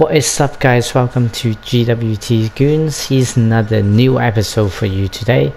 What is up guys, welcome to GWT Goons. Here's another new episode for you today.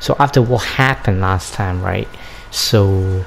So after what happened last time, right? So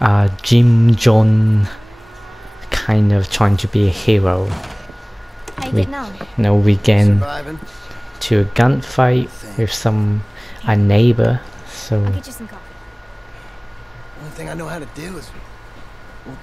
uh, Jim John kind of trying to be a hero. How you We, getting on? you know, we get Surviving. to a gunfight with some a neighbor. So I'll get you some coffee. Only thing I know how to do is, well,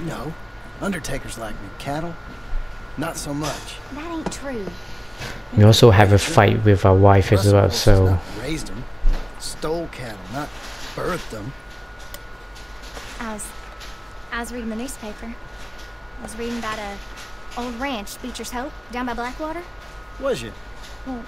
you know, undertakers like me. Cattle, not so much. That ain't true. we also have a fight with our wife as well. So raised them, stole cattle, not birthed them. I was, I was reading the newspaper. I was reading about a old ranch, Beecher's Hope, down by Blackwater. Was you? Well,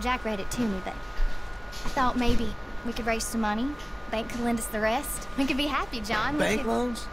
Jack read it to me, but I thought maybe we could raise some money. Bank could lend us the rest. We could be happy, John. We Bank could- loans?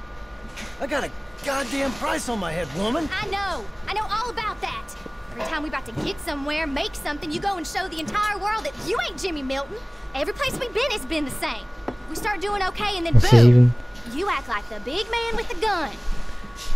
I got a goddamn price on my head, woman. I know. I know all about that. Every time we about to get somewhere, make something, you go and show the entire world that you ain't Jimmy Milton. Every place we've been has been the same. We start doing okay, and then this is boom, even you act like the big man with the gun.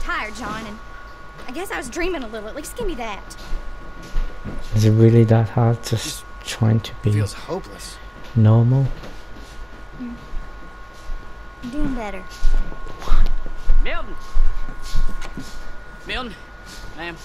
Tired, John, and I guess I was dreaming a little. At least give me that. is it really that hard? Just trying to be Feels hopeless. normal. Mm. I'm doing better. Milton! Milton? Ma'am?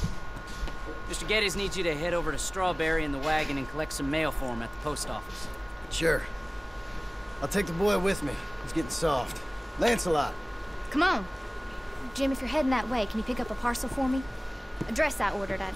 Mr. Geddes needs you to head over to Strawberry in the wagon and collect some mail for him at the post office. Sure. I'll take the boy with me. He's getting soft. Lancelot. Come on. Jim, if you're heading that way, can you pick up a parcel for me? A dress I ordered. I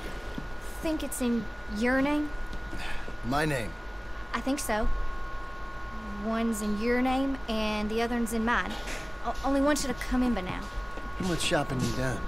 think it's in your name. My name. I think so. One's in your name, and the other one's in mine. O- only want you to come in by now. How much shopping you done?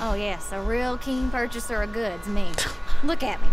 Oh yes, a real keen purchaser of goods, me. Look at me.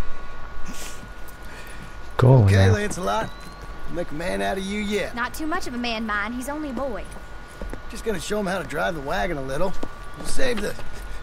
Go on Okay, now. Lancelot. Make a man out of you yet. Not too much of a man, mind. He's only a boy. Just gonna show him how to drive the wagon a little. We'll save the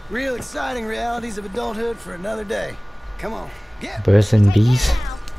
real exciting realities of adulthood for another day. Come on, get. Birds and bees,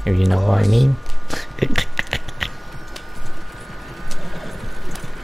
if you know what I mean.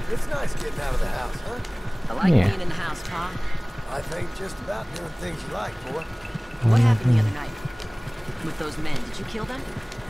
It's nice getting out of the house, huh? I like Yeah. being in the house, Pa. I think just about doing things you like, boy. What happened the other night? With those men, did you kill them?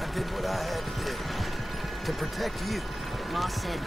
I did what I had to do to protect you. Ma said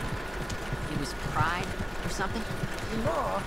it was pride or something. Your ma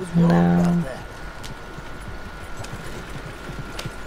was wrong No. about that.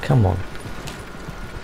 Come on.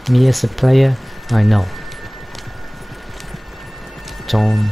Me as a player, I know. John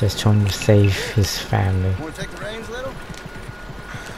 just trying to save his family. Want to take the reins, little?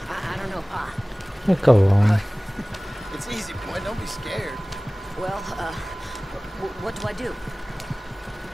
I, I don't know, Pa. Oh, go on. It's easy, boy. Don't be scared. Well, uh, what do I do?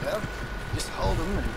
Well, just hold them and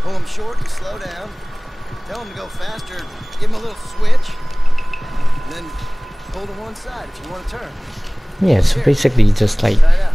pull them short and slow down. Tell them to go faster. Give them a little switch. And then pull to one side if you want to turn. Yeah, so basically just like Try it out.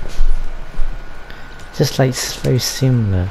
just like s- very similar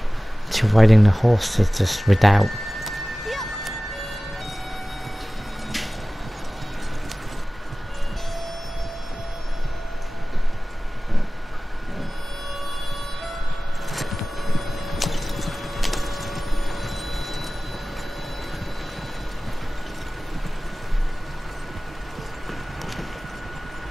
to riding the horse, it's just without.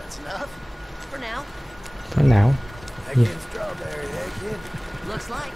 That's enough. For now. For now, That Yeah. kid's strawberry, that kid. Looks like.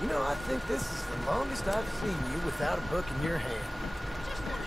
You know, I think this is the longest I've seen you without a book in your hand.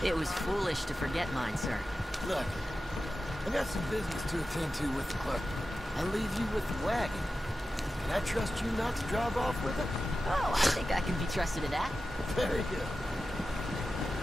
It was foolish to forget mine, sir. Look, I got some business to attend to with the clerk. I'll leave you with the wagon. Can I trust you not to drive off with it? Oh, I think I can be trusted to that. Very good.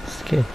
it's good.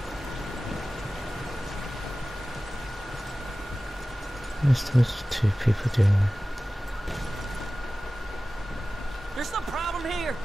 What's those two people doing? There's no problem here!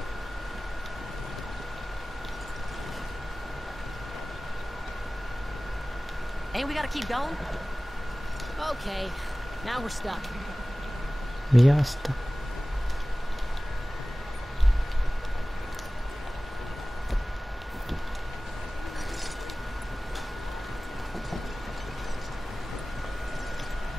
Ain't we gotta keep going? Okay, now we're stuck. We are stuck.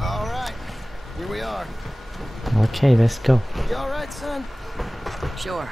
All right, here we we are. Okay, let's go. You all right, son? Sure.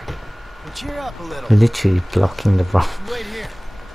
Well, cheer up a little. Literally blocking the road. Wait here.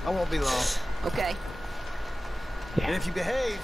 I won't be long. Okay. Yeah. And if you behave,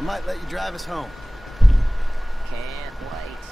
I might let you drive us home. Can't wait.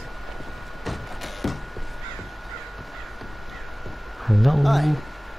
Hello. Hi.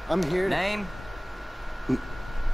I'm here. Name?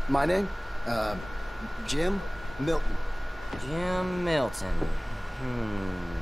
My name? Uh, Jim Milton. Jim Milton. Hmm.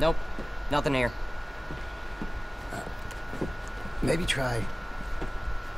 Nope. Nothing here. Maybe try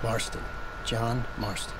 Marston. John Marston.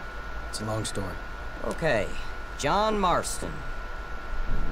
It's a long story. Okay. John Marston.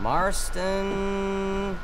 Marston.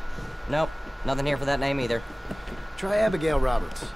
Nope. Nothing here for that name either. Try Abigail Roberts.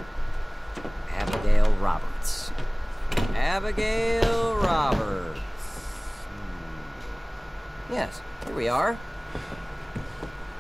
Abigail Roberts. Abigail Roberts. Hmm. Yes, here we are.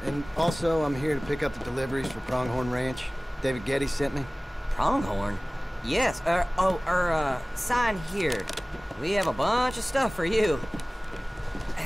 And also, I'm here to pick up the deliveries for Pronghorn Ranch. David Getty sent me. Pronghorn? Yes, er, oh, er, uh, sign here. We have a bunch of stuff for you.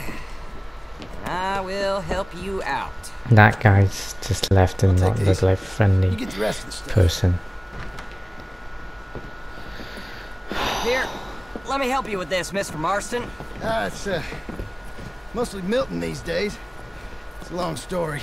And I will help you out. That guy's just left and I'll not take look like You friendly get the rest of the stuff. person. Here, let me help you with this, Mr. Marston. Ah, it's uh, mostly Milton these days. It's a long story.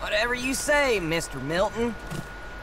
Whatever you say, Mr. Milton.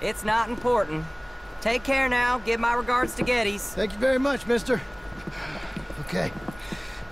It's not important. Take care now. Give my regards to Geddes. Thank you very much, mister. Okay,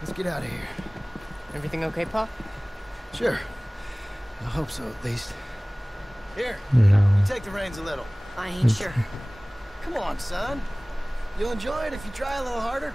let's get out of here. Everything okay, Pa? Sure. I hope so, at least. Here, No. take the reins a little. I ain't sure. Come on, son. You'll enjoy it if you try a little harder.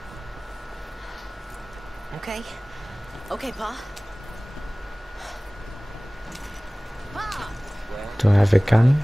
Okay. Okay, Pa. Pa! Do I have a gun?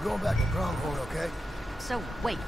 We're going back to Pronghorn, okay? So, wait.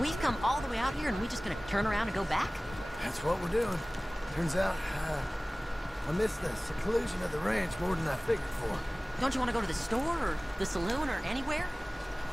We've come all the way out here and we just gonna turn around and go back? That's what we're doing. Turns out, uh, I missed the seclusion of the ranch more than I figured for. Don't you want to go to the store or the saloon or anywhere?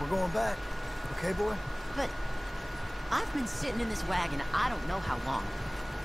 We're going back, okay, boy? But I've been sitting in this wagon I don't know how long.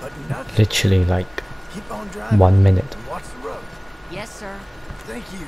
But nothing. Literally like Keep on driving. one minute. And watch the road. Yes, sir. Thank you.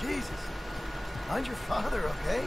Jesus. Mind your father, okay?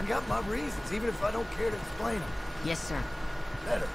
I got my reasons, even if I don't care to explain them. Yes, sir. Better.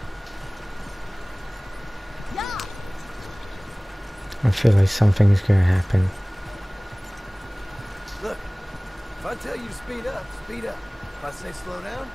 Yeah! I feel like something's gonna happen. Look, if I tell you to speed up, speed up. If I say slow down,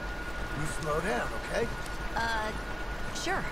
you slow down, okay? Uh, sure.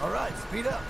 All right, speed up.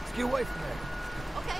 Let's get away from there. Okay.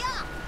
Yeah!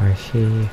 I see.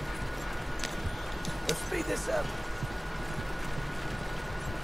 Let's speed this up.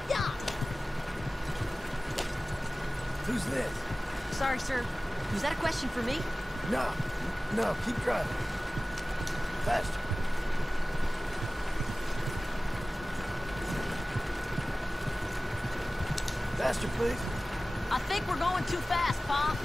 Yeah! Who's this? Sorry, sir. Was that a question for me? No, no, keep driving. Faster. Faster, please. I think we're going too fast, Pa.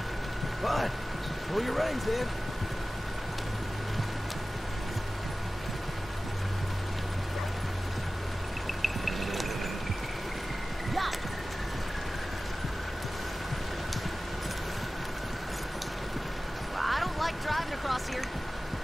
Fine. Pull your reins in. Yeah! I don't like driving across here.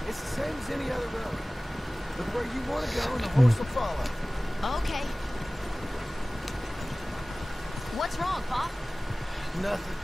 It's the same as any other road. Look where you want to go and the horse will follow. Okay. What's wrong, Pa? Nothing.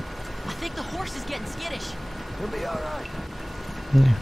I think the horse is getting skittish. He'll be all right. Yeah.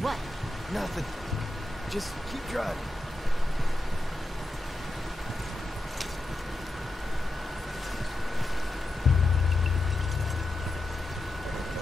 What? Nothing. Just keep driving.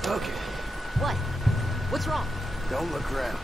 Okay, What? What's wrong? Don't look around.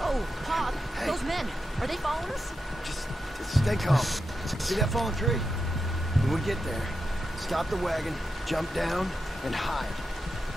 Oh, Pa, Hey. those men, are they following us? Just, just stay calm. See that fallen tree? When we get there, stop the wagon, jump down, and hide.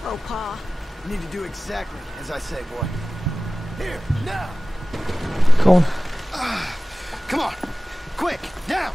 Oh, Pa. You need to do exactly as I say, boy. Here, now! Go on. Ah, come on! Quick, down!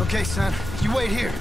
Okay, son, you wait here.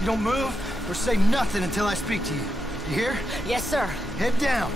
You don't move or say nothing until I speak to you. You hear? Yes, sir. Head down.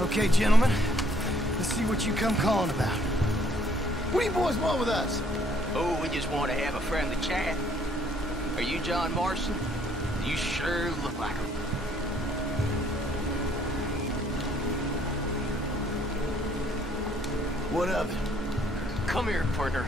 Okay, gentlemen. Let's see what you come calling about. What do you boys want with us? Oh, we just want to have a friendly chat. Are you John Marston? You sure look like him. What of it? Come here, partner.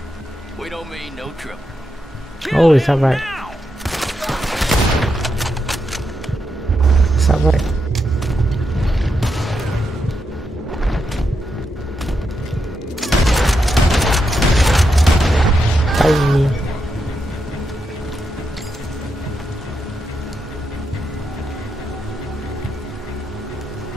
We don't mean no trouble. Oh, is that right? Is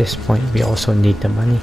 this point, we also need the money.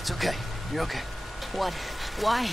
It's okay. You're okay. What? Why?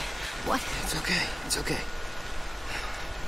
What? It's okay. It's okay.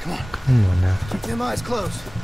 Come on. Come on now. Keep them eyes closed.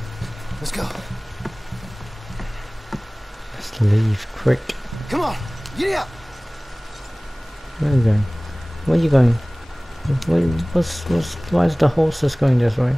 Leave quick. Come on. get up. Where are you going? Where are you going? Where, what's, what's, why is the horses going this way?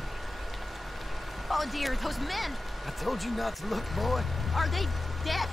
Oh dear, those men! I told you not to look, boy. Are they dead?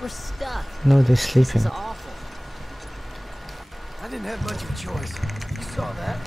We're stuck. No, they're This sleeping. is awful. I didn't have much of a choice. You saw that.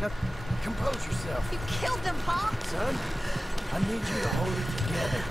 Now, compose yourself, You killed them, Pop. son. I need you to hold it together.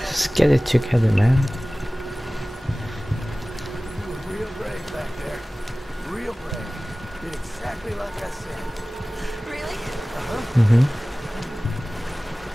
Just get it together, man. Brave back there. Real brave. Did exactly like I said. Really? Uh-huh. Mm-hmm.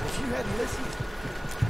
If you hadn't listened,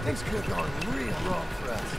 things could have gone real wrong for us.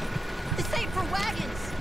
This ain't for wagons.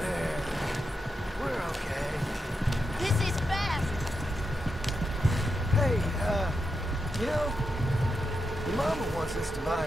There. We're okay. This is fast. Hey, uh, you know, your mama wants us to buy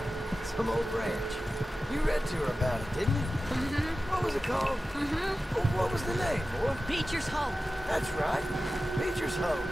some old ranch. You read to her about it, didn't you? Mm-hmm. What was it called? Mm-hmm. What was the name, boy? Beecher's Hope. That's right. Beecher's Hope.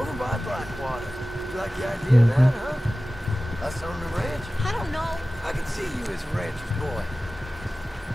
Over by Blackwater. You like the idea of that, huh? Us on the ranch? I don't know. I can see you as a rancher's boy.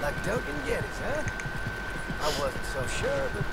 Like Duncan Geddes, huh? I wasn't so sure, but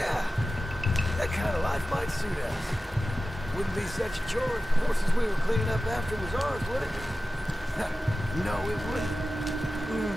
yeah, that kind of life might suit us. Wouldn't be such a chore if the horses we were cleaning up after was ours, would it? No, it wouldn't. Mm.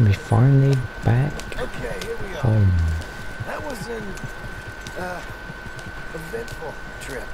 We finally back Okay, here we are. home. That was an uh, eventful trip.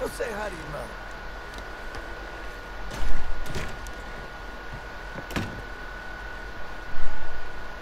Go say hi to your mother.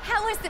How is the...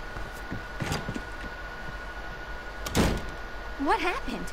What happened?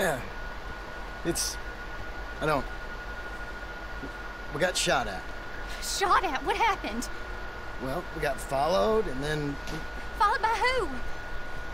Yeah. It's. I don't. We got shot at. Shot at? What happened? Well, we got followed, and then Followed by who?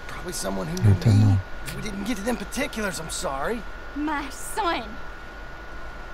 probably someone who knew me. If we didn't get to them particulars, I'm sorry. My son.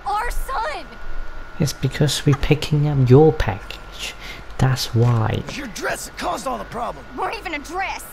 Our son. It's because we're picking up your package. That's why. Your dress that caused all the problem. Weren't even a dress.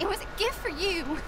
It was a gift for you.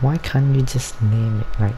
Why can't you just name it like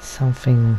something?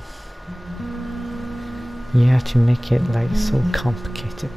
You have to make it like so complicated.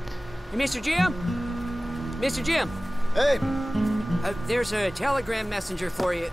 Hey, Mr. Jim? Mr. Jim, Hey, uh, there's a telegram messenger for you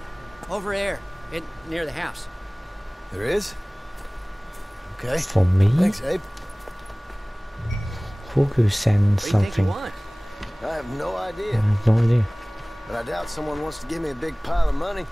over there in, near the house. there is. Okay. For me, Thanks, Abe. who could send What do you think you something? I have no idea. I have no idea. But I doubt someone wants to give me a big pile of money.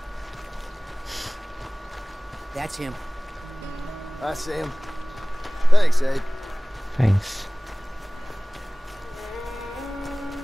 That's him. I see him. Thanks, Abe. Thanks.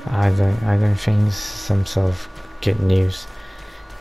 I don't. I don't think it's some sort of good news.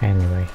Anyway,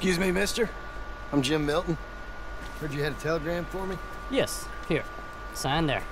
Excuse me, mister. I'm Jim Milton. Heard you had a telegram for me. Yes, here. Sign there.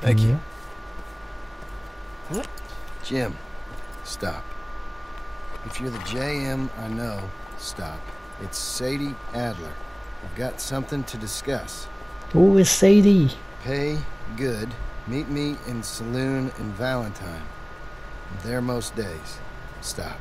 Thank you. Yeah. Jim, stop. If you're the JM I know, stop. It's Sadie Adler. I've got something to discuss. Who is Sadie? Pay good. Meet me in saloon in Valentine. I'm there most days. Stop.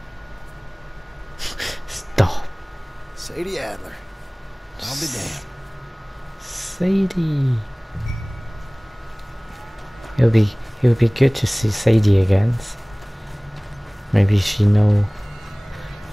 Stop. Sadie Adler. I'll be damned. Sadie. It'll be it'll be good to see Sadie again. Maybe she know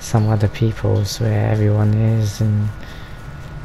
some other peoples where everyone is and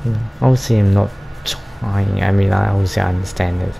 you know obviously I'm not trying I mean I obviously understand it.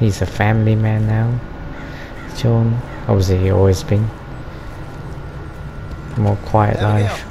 He's a family man now. John. Obviously he always been. More quiet life.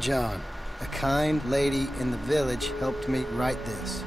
Darling John, a kind lady in the village helped me write this.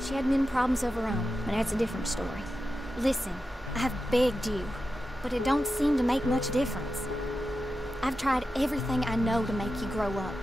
She had men problems of her own, but that's a different story. Listen, I've begged you, but it don't seem to make much difference. I've tried everything I know to make you grow up.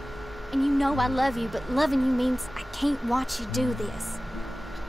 And you know I love you, but loving you means I can't watch you do this.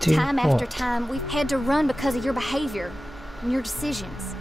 Do time after time, we've had to run because of your behavior and your decisions.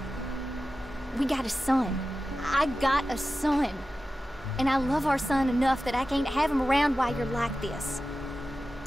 We got a son. I got a son. And I love our son enough that I can't have him around while you're like this.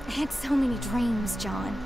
I had so many dreams, John.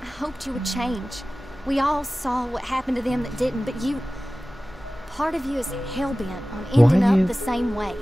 I hoped you would change. We all saw what happened to them that didn't, but you. Part of you is hell bent on ending up the same way.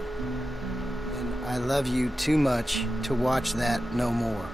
And I love you too much to watch that no more.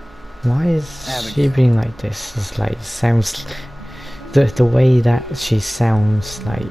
Why is she being like this? It's like sounds the the way that she sounds like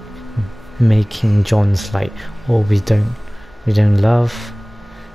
making John's like oh we don't we don't love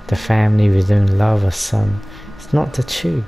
the family we don't love a son. It's not the truth.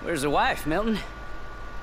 Where's the wife, Milton?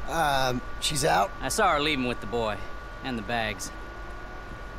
Um, she's out. I saw her leaving with the boy. And the bags.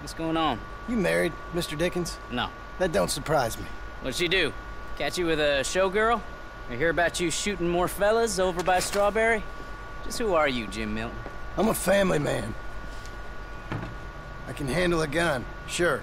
What's going on? You married, Mr. Dickens? No. That don't surprise me. What'd she do? Catch you with a showgirl? I hear about you shooting more fellas over by Strawberry? Just who are you, Jim Milton? I'm a family man. I can handle a gun, sure.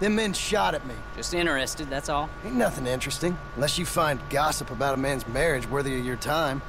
Them men shot at me. Just interested, that's all. Ain't nothing interesting, unless you find gossip about a man's marriage worthy of your time.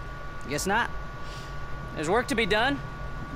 Guess not. There's work to be done.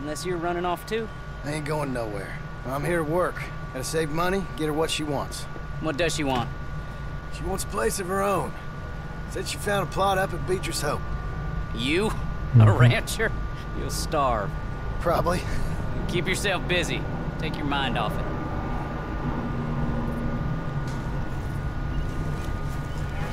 Unless you're running off too. I ain't going nowhere. I'm here to work. Gotta save money, get her what she wants. What does she want? She wants a place of her own. Said she found a plot up at Beecher's Hope. You? A mm-hmm. rancher? You'll starve. Probably. Keep yourself busy. Take your mind off it.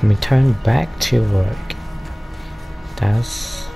We turn back to work. Das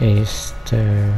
ist the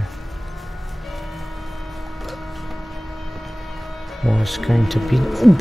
was going to be Ooh!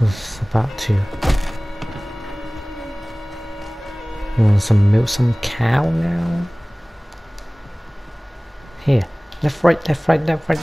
was about to you want some milk some cow now here left right left right left right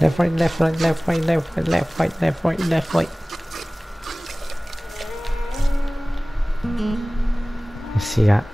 left right left right left right left right left right left right left right You see that?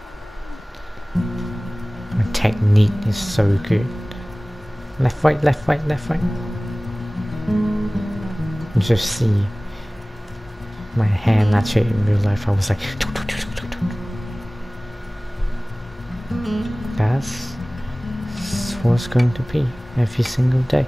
My technique is so good. Left, right, left, right, left, right. You just see my hand hmm. actually in real life. I was like, that's what's going to be every single day.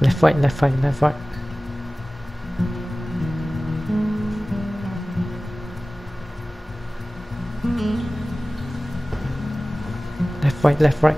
Left, right, left, right, left, right. Right, left, right.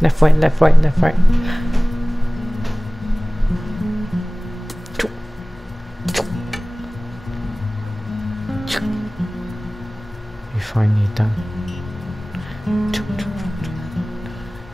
Left, right, left, right, left, right. You finally done.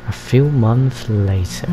A few months later.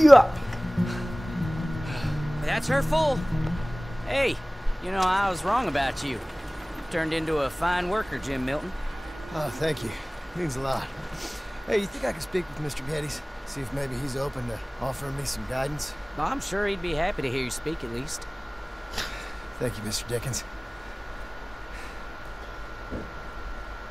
Yeah. That's her full. Hey, you know, I was wrong about you. Turned into a fine worker, Jim Milton. Oh, thank you. Means a lot. Hey, you think I could speak with Mr. Geddes? See if maybe he's open to offering me some guidance? Well, I'm sure he'd be happy to hear you speak at least. Thank you, Mr. Dickens.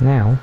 Now,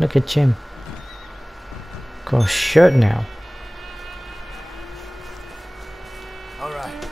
look at Jim. Got a shirt now. All right.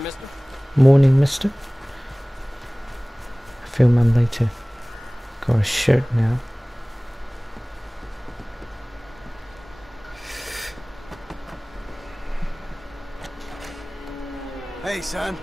Morning, mister. Morning, mister. A few months later. Got a shirt now. Hey, son.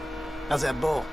How's that bull?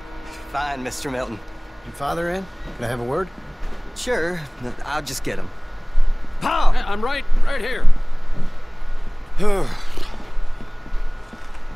Fine, Mr. Milton. Your father in? Can I have a word? Sure, I'll just get him. I'm right, right here.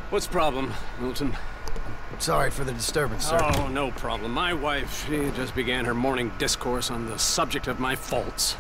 What's the problem, Milton? Sorry for the disturbance, sir. Oh, no problem. My wife, she just began her morning discourse on the subject of my faults.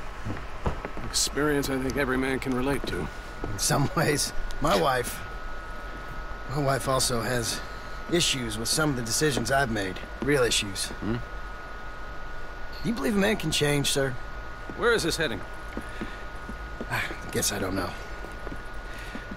Experience I think every man can relate to. In some ways, my wife... My wife also has issues with some of the decisions I've made. Real issues. Hmm? Do you believe a man can change, sir? Where is this heading? I guess I don't know.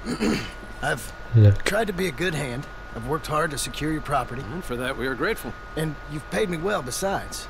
I've Look. tried to be a good hand. I've worked hard to secure your property. And for that, we are grateful. And you've paid me well besides.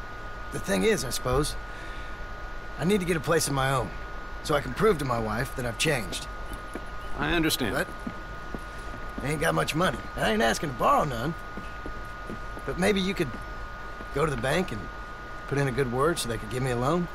The thing is, I suppose, I need to get a place of my own. So I can prove to my wife that I've changed. I understand. But I ain't got much money. And I ain't asking to borrow none. But maybe you could go to the bank and put in a good word so they could give me a loan.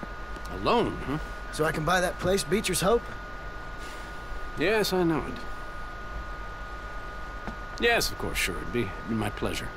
A loan, huh? So I can buy that place, Beecher's Hope. Yes, I know it. Yes, of course, sure. It'd be, it'd be my pleasure.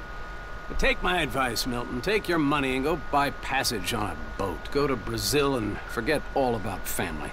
But take my advice, Milton. Take your money and go buy passage on a boat. Go to Brazil and forget all about family.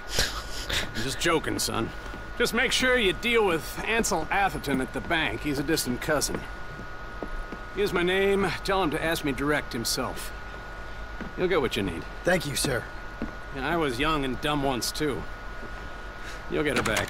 I'm just joking, son. Just make sure you deal with Ansel Atherton at the bank. He's a distant cousin. Here's my name. Tell him to ask me direct himself. You'll get what you need. Thank you, sir. And I was young and dumb once, too. You'll get it back.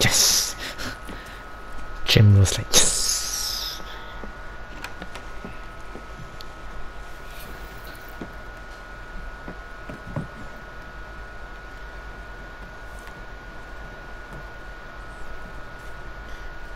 Yes. Jim was like, yes.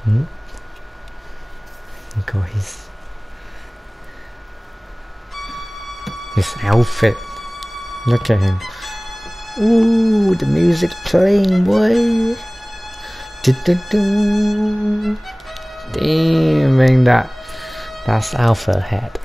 Hmm? Look at his his outfit. Look at him. Ooh, the music playing, boy. Damn, that that's Alpha head.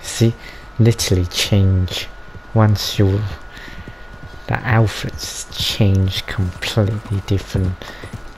See, literally change once you the outfits change completely different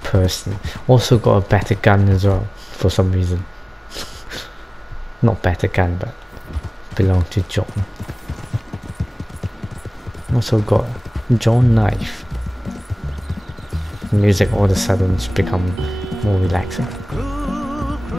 person. Also got a better gun as well for some reason. Not better gun, but belong to John. Also got John knife music all of a sudden it's become more relaxing.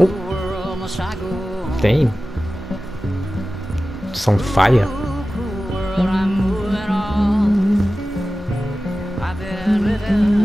Oh. Damn. It's on fire. This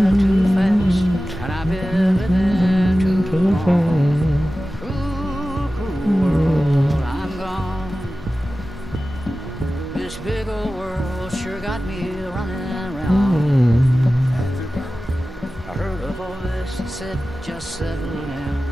said, just settle down.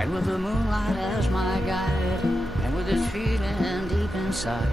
And with the moonlight as my guide, and with this feeling deep inside,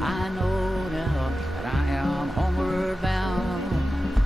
I know now that I am homeward bound.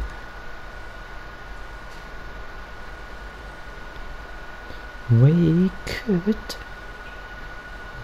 We could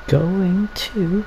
going to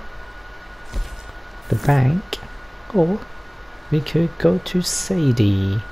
the bank or we could go to Sadie.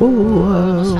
Cruel.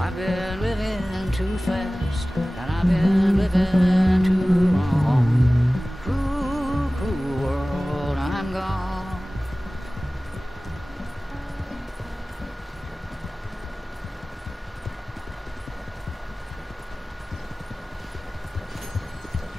I've been living too fast, and I've been living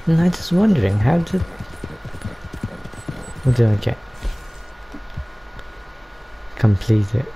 And I'm just wondering, how did... What did I get? Complete it.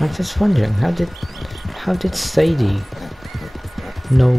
I'm just wondering, how did... How did Sadie know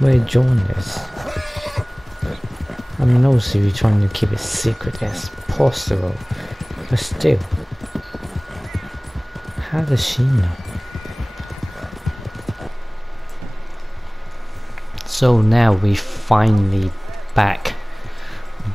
where John is? I mean, obviously we're trying to keep it secret as possible, but still. How does she know? So now we finally back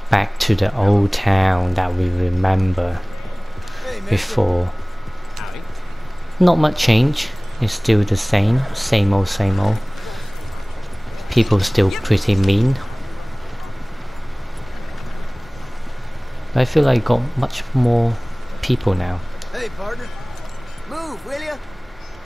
back to the old town that we remember before. Not much change. It's still the same, same old, same old. People still pretty mean. I feel like I got much more people now. Hey, partner. Move, will ya?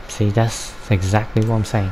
See, that's exactly what I'm saying.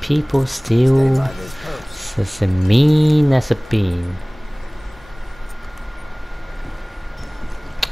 People still By this as mean as a bean.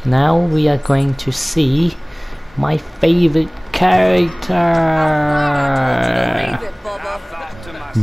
Now we are going to see my favorite character.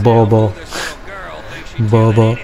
Bobo. Bobo.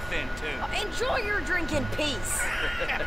Enjoy your drink in peace.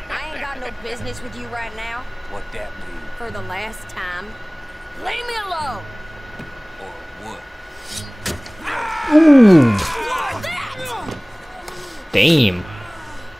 I ain't got no business with you right now. What that mean? For the last time. Leave me alone. Or what? Damn.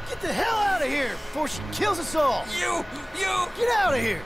Get the hell out of here before she kills us all. You, you. Get out of here.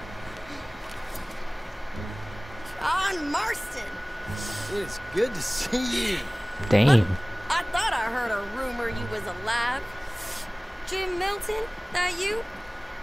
John Marston. It's good to see you. Damn. I thought I heard a rumor you was alive. Jim Milton, that you?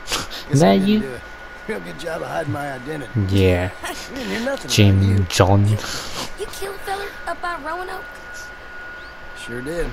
Guess That I didn't you? Do a real good job of hiding my identity. Yeah. We nothing Jim you. John. You killed feller up by Roanoke? Sure did.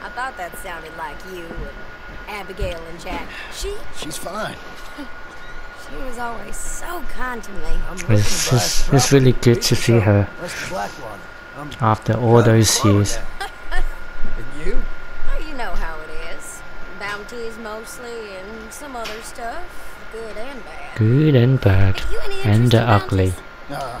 I thought that sounded like you and Abigail and Jack. She She's fine. she was always so kind to me. It's, to buy it's, really good to see her West of Blackwater. I'm after all those years. And you? Oh, you know how it is. Bounties mostly and some other stuff, good and bad. Good and bad. And interest ugly. bounties? Nah,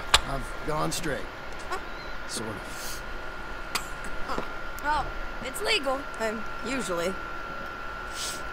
I've gone straight. Sort of. Oh, it's legal. I'm usually.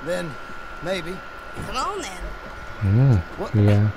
Then, maybe. Come on then. Mm, What? yeah.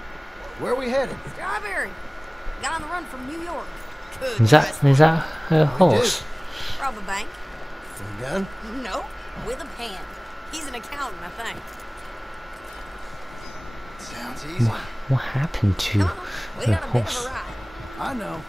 Where are we headed? Strawberry. Got on the run from New York. Good Is that dress. that her horse? Rob a bank. For a gun? No, with a pen. He's an accountant, I think. Sounds easy. What, what happened to on, her got a bit of horse? I know.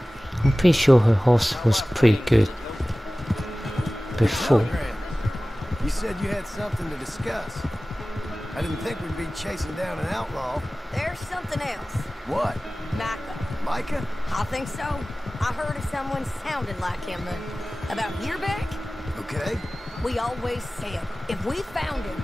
I'm pretty sure her horse was pretty good before. You said you had something to discuss. I didn't think we'd be chasing down an outlaw. There's something else. What? Micah. Micah? I think so. I heard of someone sounding like him. Uh, about here back, Okay. we always said if we found him,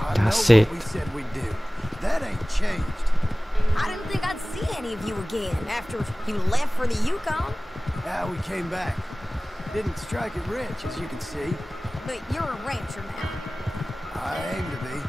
I That's know it. what we said we'd do. That ain't changed. I didn't think I'd see any of you again after you left for the Yukon. Yeah, we came back. Didn't strike it rich, as you can see. But you're a rancher now. I aim to be.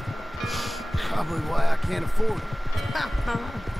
Probably why I can't afford it.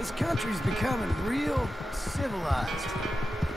This country's becoming real civilized.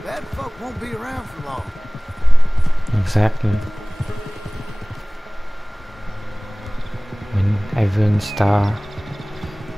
Bad folk won't be around for long. Exactly. When everyone start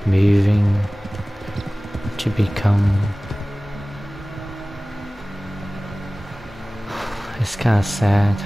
moving to become it's kinda sad.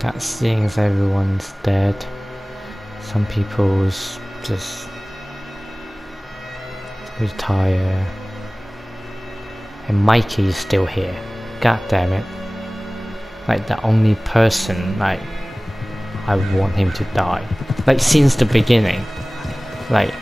That seeing as everyone's dead. Some people's just retire. And Micah's still here. God damn it. Like the only person like I want him to die. Like since the beginning. Like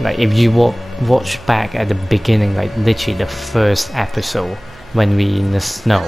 like if you wa- watch back at the beginning, like literally the first episode when we in the snow.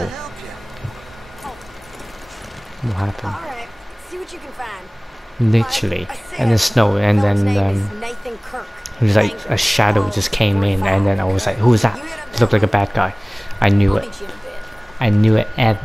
What happened? Right, see what you can find. Literally I in the snow and then um it was like a shadow just came in and then I was like, who is that? He looked like a bad guy. I knew it. meet you in a bit. I knew it at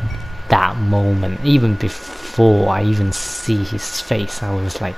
that moment. Even before I even see his face, I was like,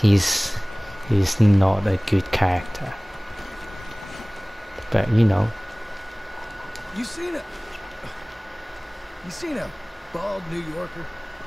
he's he's not a good character. But you know, You seen a... You seen a bald New Yorker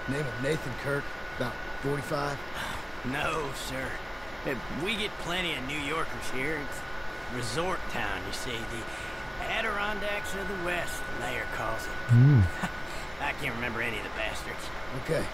name of Nathan Kirk, about 45? No, sir. We get plenty of New Yorkers here. It's resort town, you see. The Adirondacks of the West, the mayor calls it. mm, I can't remember any of the bastards. Okay.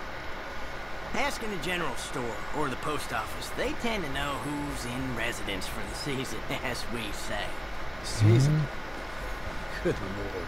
Ask in the general store or the post office. They tend to know who's in residence for the season, as we say. Season. Good lord.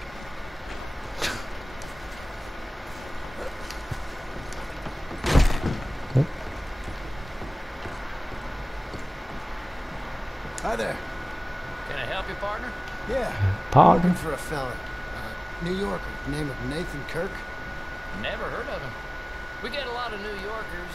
Hi there. Can I help you, partner? Yeah. pardon. Looking for a fella. Uh, New Yorker, name of Nathan Kirk. Never heard of him. We get a lot of New Yorkers.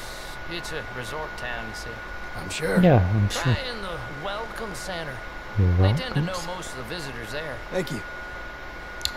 It's a resort town, you see. I'm sure. Yeah, I'm sure. Try sure. in the Welcome Center. You're They tend to know most of the visitors there. Thank you.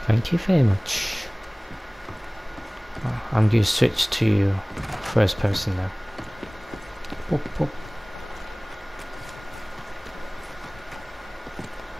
Thank you very much. Uh, I'm going to switch to first person now. Whoop, whoop.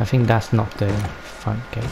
I think that's not the front gate.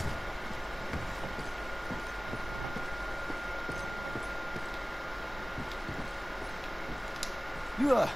You, uh,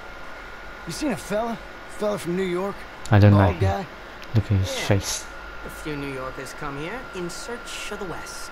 you seen a fella? Fella from New York? I don't Bald like him. guy? Look at his Yeah. face. A few New Yorkers come here in search of the West.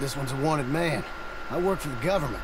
This one's a wanted man. I work for the government.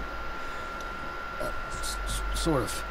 Uh, s- s- sort of.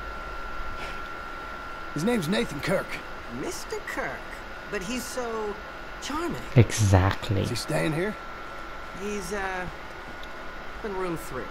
His name's Nathan Kirk. Mr. Kirk. But he's so charming. Exactly. Is he staying here? He's, uh, in room three.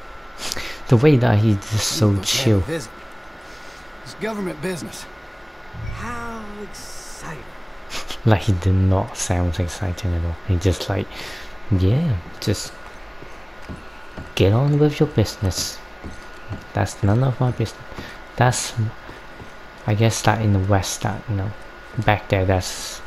The way that he's just so He's looking to have a chill. Visit. It's government business. How exciting. Like he did not sound exciting at all. He just like, yeah, just get on with your business. That's none of my business. That's, I guess that in the West, that you know, back there, that's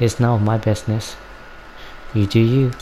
it's none of my business. You do you,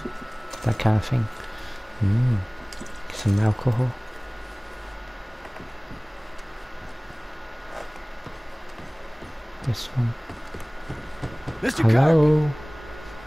that kind of thing. Mm. Some alcohol. This one. Mr. Kirk! Hello.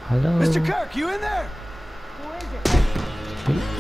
Hello. Mr. Kirk, you in there? Wait,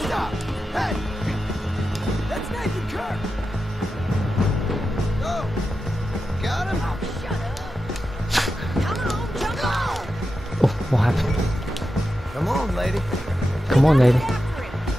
Stop! Hey! That's Nathan Kirk! Oh! Got him? What happened? Come on, lady. Come on, lady.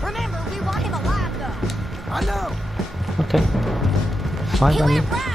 Remember, we want him alive, though. I know. Okay. Fine He by me. went right.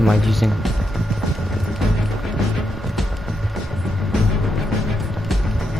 Am I using?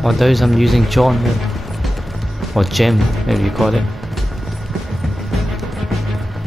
Or those I'm using John with. Or Jim, maybe you call it.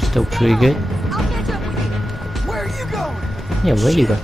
Still pretty good. I'll catch up with you. Where are you going? Yeah, where you go?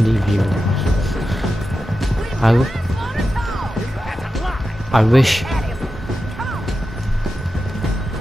Of course, leave you alone. I, I wish.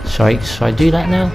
Should I, should I do that now?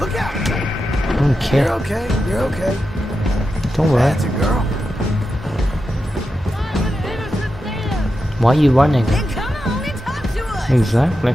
Look out! I don't You're care. okay. You're okay. Don't worry. That's a girl. Why are you running? Then come on and talk to us. Exactly.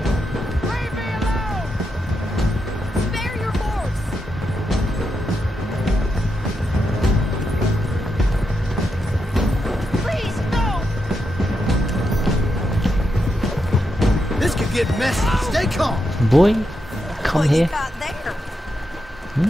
Boy, come what here. got there? Hmm?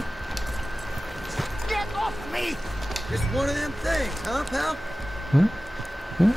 Get off me! Just one of them things, huh, pal? Hmm? Hmm?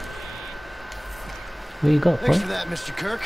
What you got, Thanks boy? for that, Mr. Kirk.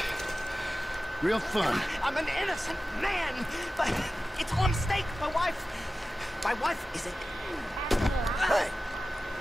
Real fun. I'm an innocent man, but it's all a mistake. My wife, my wife is a Hey!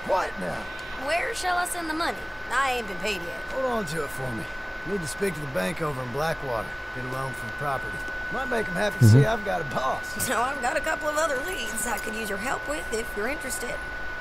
Quiet now. Where shall I send the money? I ain't been paid yet. Hold on to it for me. Need to speak to the bank over in Blackwater. Get a loan for the property. Might make them happy to mm-hmm. see I've got a boss. So I've got a couple of other leads I could use your help with if you're interested.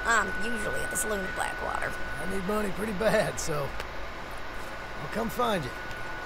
I'm usually at the saloon in Blackwater. I need money pretty bad, so I'll come find you.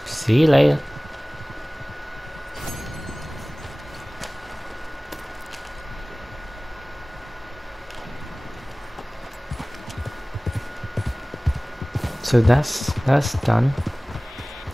See you later. So that's that's done.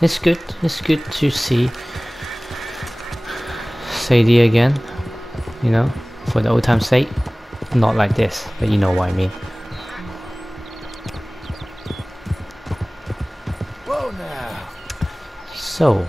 It's good. It's good to see Sadie again. You know, for the old time's sake. Not like this, but you know what I mean. Whoa now. So,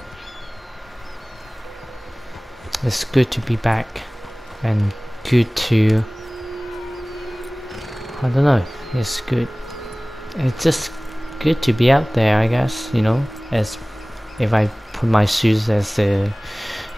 it's good to be back and good to. I don't know, it's good. It's just good to be out there, I guess, you know, as if I put my shoes as the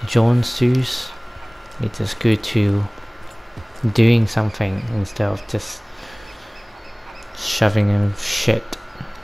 John shoes, it's good to doing something instead of just shoving in shit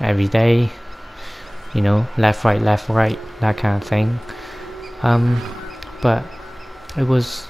every day you know left right left right that kind of thing. Um but it was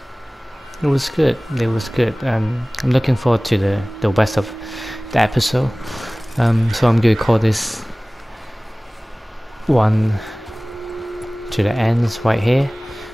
it was good it was good. Um i'm looking forward to the the rest of the episode. Um so i'm gonna call this one to the ends right here.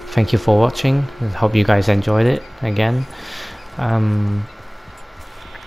Thank you for watching. Hope you guys enjoyed it again. Um,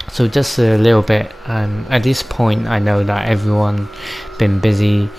so just a little bit um, at this point I know that everyone been busy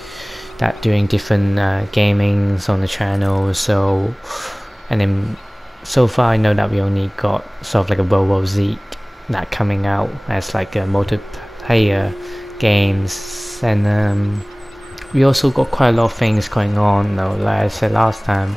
that doing different uh, gamings on the channel. So and then so far I know that we only got sort of like a World War Z that coming out as like a multiplayer games and um, we also got quite a lot of things going on though. Like I said last time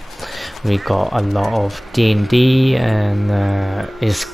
we got a lot of D&D and uh, it's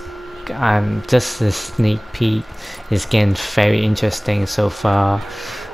just a sneak peek is getting very interesting so far.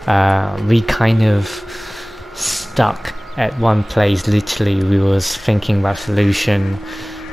Uh, we kind of stuck at one place literally. We was thinking about solution.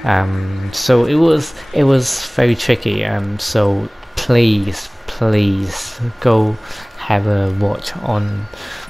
Um, so it was it was very tricky. Um, so please please go have a watch on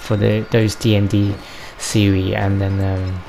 for the those D&D series and then um,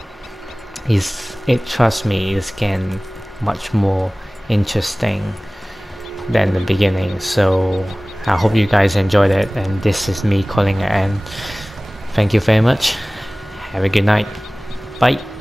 is it trust me is getting much more interesting than the beginning. So I hope you guys enjoyed it and this is me calling it and thank you very much. Have a good night. Bye